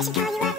How's it going?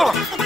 Oh.